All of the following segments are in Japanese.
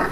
こん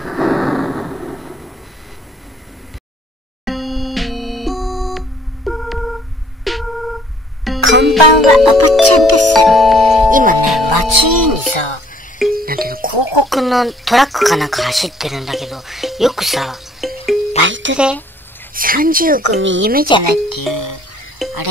ばんは、おばちゃんです。今ね、街にさ、なんていうの、広告のトラックかなんか走ってるんだけど、よくさ、バイトで30億に夢じゃないっていう、あれ、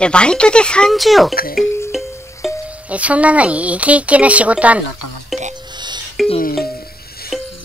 えバイトで30億？え、そんなのにイケイケな仕事あんの？と思って。うん。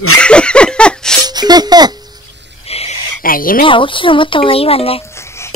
あ夢は大きく持った方がいいわね。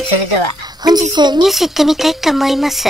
それでは、本日ニュース行ってみたいと思います。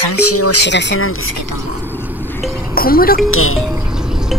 監視お知らせなんですけども、小室家、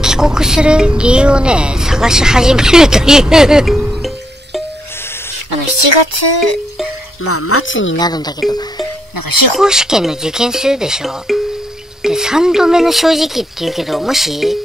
帰国する理由をね、探し始めるという。あの、7月、まあ、末になるんだけど、なんか司法試験の受験するでしょ？で、3度目の正直って言うけど、もし、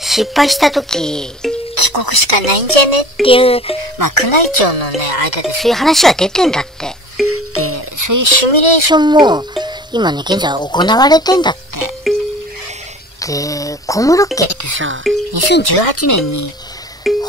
失敗した時、帰国しかないんじゃねっていう、まあ、宮内庁のね、間でそういう話は出てんだって。で、そういうシミュレーションも、今ね、現在行われてんだって。で、小室家ってさ、2018年に、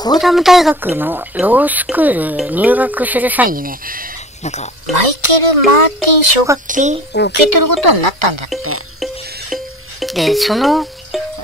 フォーダム大学のロースクール入学する際にね、なんか、マイケル・マーティン奨学金を受け取ることになったんだって。で、その、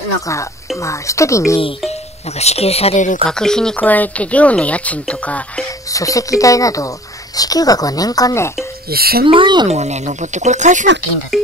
なんか、まあ、一人に、なんか支給される学費に加えて、寮の家賃とか、書籍代など、支給額は年間ね、1000万円もね、上って、これ返さなくていいんだって。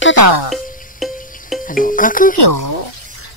ただ、あの、学業を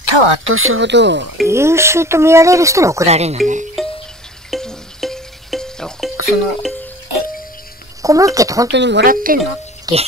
他を圧倒すほど優秀と見られる人に送られるのね。うんその、え、小室家って本当にもらってんの？っていう。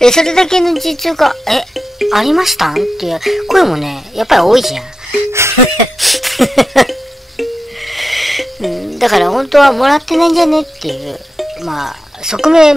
え、それだけの実用が、え、ありました？んっていう声もね、やっぱり多いじゃ ん。だから本当はもらってないんじゃね？っていう、まあ、側面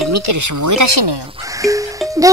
で見てる人も多いらしいのよ。で、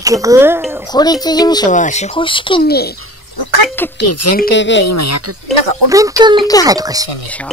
結局、法律事務所は司法試験に受かってっていう前提で今やっと、なんかお弁当の手配とかしてんでしょ？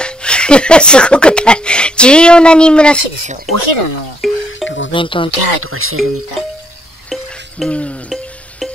すごく大重要な任務らしいですよ。お昼のお弁当の手配とかしてるみたい。うん。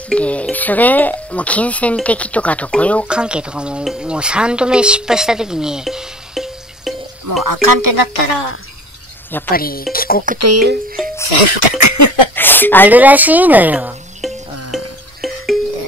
で、それ、もう金銭的とかと雇用関係とかも、もう3度目失敗した時に、もうあかんってなったら、やっぱり帰国という選択が あるらしいのよ。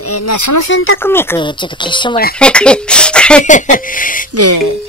うん、え、な、その選択脈ちょっと消してもらえないかで、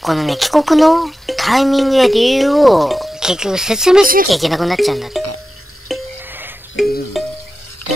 このね、帰国のタイミングや理由を結局説明しなきゃいけなくなっちゃうんだって。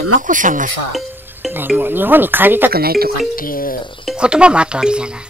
うん、で、マコさんがさ、ね、もう日本に帰りたくないとかっていう言葉もあったわけじゃない。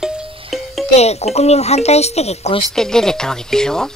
で、国民も反対して結婚して出てったわけでしょ？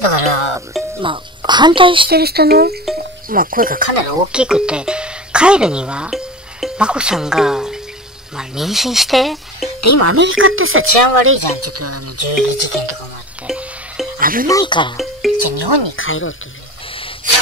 だから、まあ、反対してる人の、まあ、声がかなり大きくて、帰るには、マコさんが、まあ、妊娠して、で、今アメリカってさ、治安悪いじゃん。ちょっとあの、銃撃事件とかもあって。危ないから、じゃあ日本に帰ろうという。そ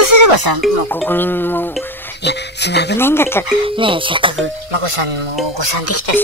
うすればさ、もう国民も、いや、その危ないんだったら、ねせっかく、マコさんもお子さんできたし、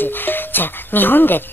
じゃあ、日本でって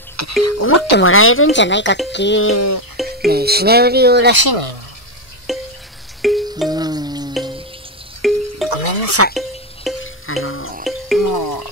思ってもらえるんじゃないかっていう、ねシナリオらしいのよ。うーん。ごめんなさい。あの、もう、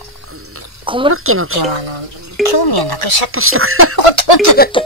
小室家の件は、あの、興味をなくしちゃった人がほとんどだと。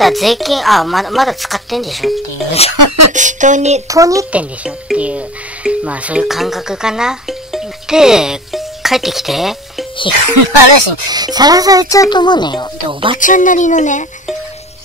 だ税金、あ、まだ、まだ使ってんでしょっていう。投入、投入ってんでしょっていう。まあ、そういう感覚かな。で、帰ってきて、批判の嵐にさらされちゃうと思うのよ。で、おばちゃんなりのね、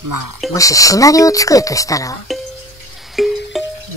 まあ、もしシナリオを作るとしたら、う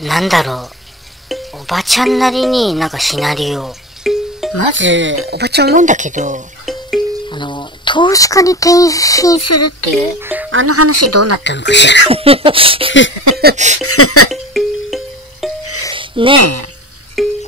ーん、なんだろう。おばちゃんなりになんかシナリオ。まず、おばちゃん思うんだけど、あの、投資家に転身するっていう、あの話どうなったのかしら？ね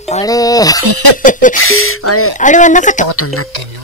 え。あれ、あれ、あれはなかったことになってんの？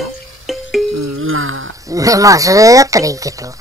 うん、まあ、まあ、それだったらいいけど。う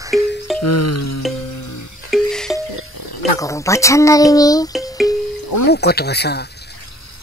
ーん。なんかおばちゃんなりに思うことがさ、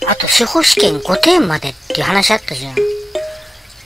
あと司法試験5点までっていう話あったじゃん。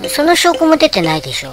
その証拠も出てないでしょ？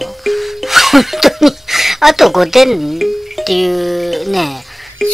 本当に、あと5点っていうね、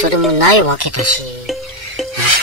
それもないわけだし。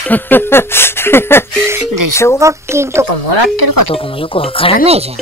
で、奨学金とかもらってるかどうかもよくわからないじゃん。う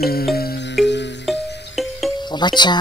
ーん。おばちゃ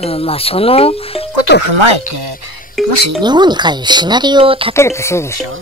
ん、うん、まあそのことを踏まえて、もし日本に帰るシナリオを立てるとするでしょ？うー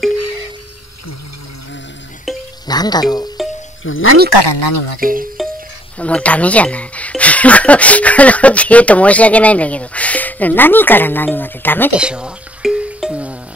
ん。なんだろう？何から何まで、もうダメじゃないこのこと言うと申し訳ないんだけど、何から何までダメでしょう？ん。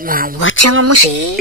まあ、おばちゃんがもし、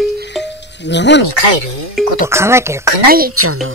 日本に帰ることを考えてる宮内庁の、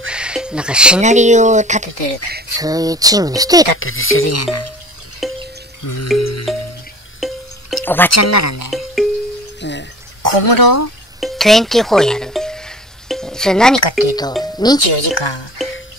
なんかシナリオを立ててる、そういうチームの一人だったとするじゃない。うーん。おばちゃんならね、うん。小室24やる。それ何かっていうと、24時間、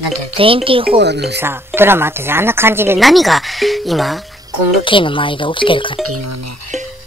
なんていうの、24のさ、ドラマあってさ、あんな感じで何が今、小室圭の周りで起きてるかっていうのをね、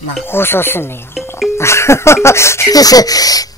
まあ放送すんのよ。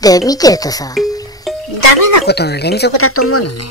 で、見てるとさ、ダメなことの連続だと思うのね。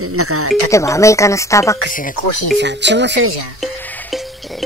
なんか、例えばアメリカのスターバックスでコーヒーさ、注文するじゃん。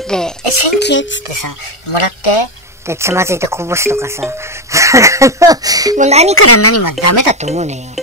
で、え、 Thank you っつってさ、もらって、で、つまずいてこぼすとかさ、もう何から何までダメだと思うのよ。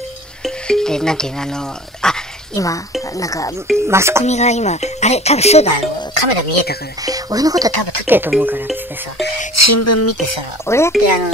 で、なんていうの、あの、あ、今、なんか、マスコミが今、あれ、多分そうだろ、カメラ見えたから、俺のこと多分撮ってると思うから、つってさ、新聞見てさ、俺だってあの、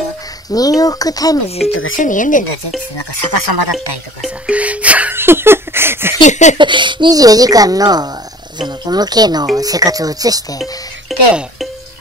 ニューヨークタイムズとかそういうの読んでんだぜってって、なんか逆さまだったりとかさ、そういう24時間の、その、この圭の生活を映して、あ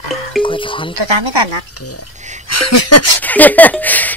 あ、こいつほんとダメだなっていう。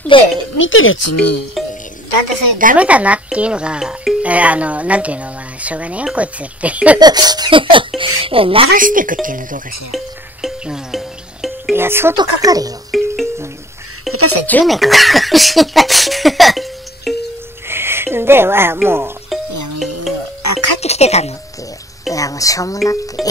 で、見てるうちに、だんだんそれダメだなっていうのが、えーあの、なんていうの、まあ、しょうがねえよ、こいつっていう。流していくっていうのどうかしら。うん。いや、相当かかるよ。うん。下手したら10年かかるかもしれない。で、まあ、もう、いや、もう、あ、帰ってきてたのっていう。いや、もうしょうもなってい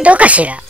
う。どうかしら。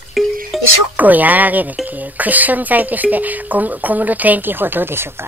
ショックを和らげるっていうクッション剤としてコム小室24どうでしょうか？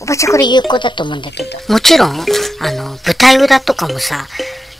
おばちゃんこれ有効だと思うんだけど。もちろん、あの、舞台裏とかもさ、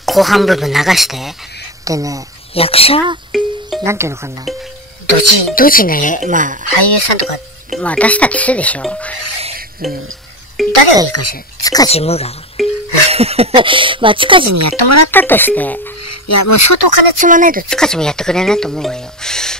後半部分流して、でね、役者なんていうのかな？ドジ、ドジな、まあ、俳優さんとか、まあ出したってするでしょ？うん。誰がいいかしら？塚地無我 まあ、塚地にやってもらったとして、いや、もう相当金積まないと塚地もやってくれないと思うわよ。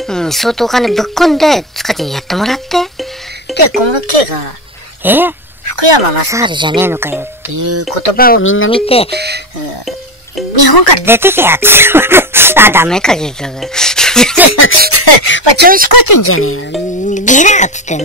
うん、相当金ぶっ込んで塚地にやってもらって、で、小室圭が、え？福山雅治じゃねえのかよっていう言葉をみんな見て、うん日本から出てけやって。あ、ダメか、結局。まあ、調子こいてんじゃねえよ。ゲラーっつってな、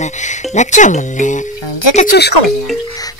なっちゃうもんね。絶対調子こむじゃん。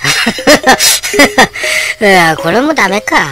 いや、これもダメか。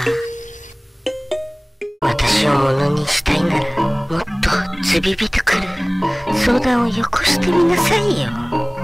私をものにしたいなら、もっとズビビとくる相談をよこしてみなさいよ。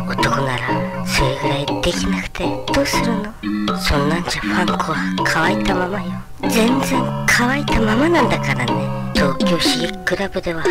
男なら、それぐらいできなくてどうするの？そんなんじゃファンコは乾いたままよ。全然乾いたままなんだからね。東京刺激クラブでは、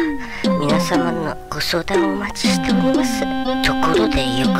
皆様のご相談をお待ちしております。ところでよく、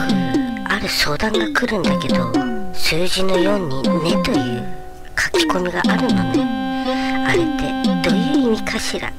ある相談が来るんだけど、数字の4にねという書き込みがあるのね。あれってどういう意味かしら？